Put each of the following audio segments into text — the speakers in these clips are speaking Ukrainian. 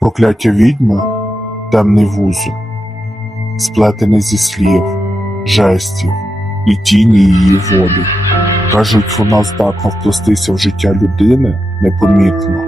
Прокляття відьми темний вузол, сплетене зі слів, жестів і тіні її волі. Кажуть, вона здатна вплестися в життя людини непомітно,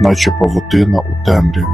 наче павутина у темряві,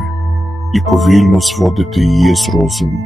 і повільно зводити її з розуму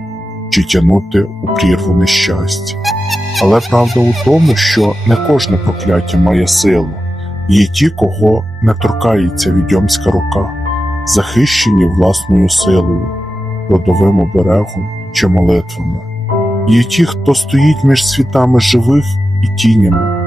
чи тягнути у прірву нещастя. Але правда у тому, що не кожне прокляття має силу, є ті, кого не торкається відьомська рука, захищені власною силою, родовим оберегом чи молитвами. Є ті, хто стоїть між світами живих і тінями,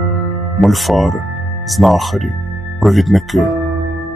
мольфари, знахарі, провідники,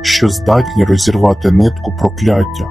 що здатні розірвати нитку прокляття,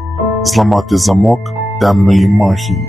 зламати замок темної магії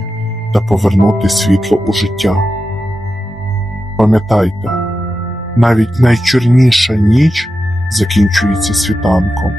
та повернути світло у життя. Пам'ятайте, навіть найчорніша ніч закінчується світанком,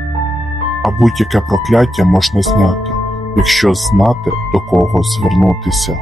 а будь-яке прокляття можна зняти, якщо знати до кого звернутися.